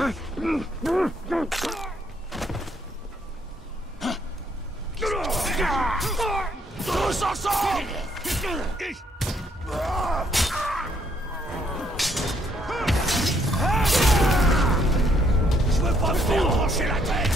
Je veux pas me faire la tête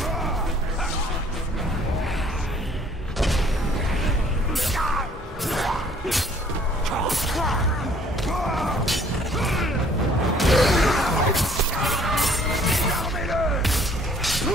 Tous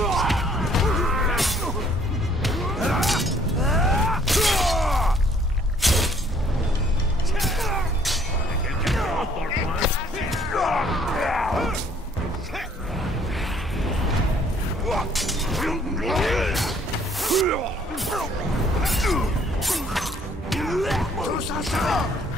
ensemble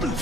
Get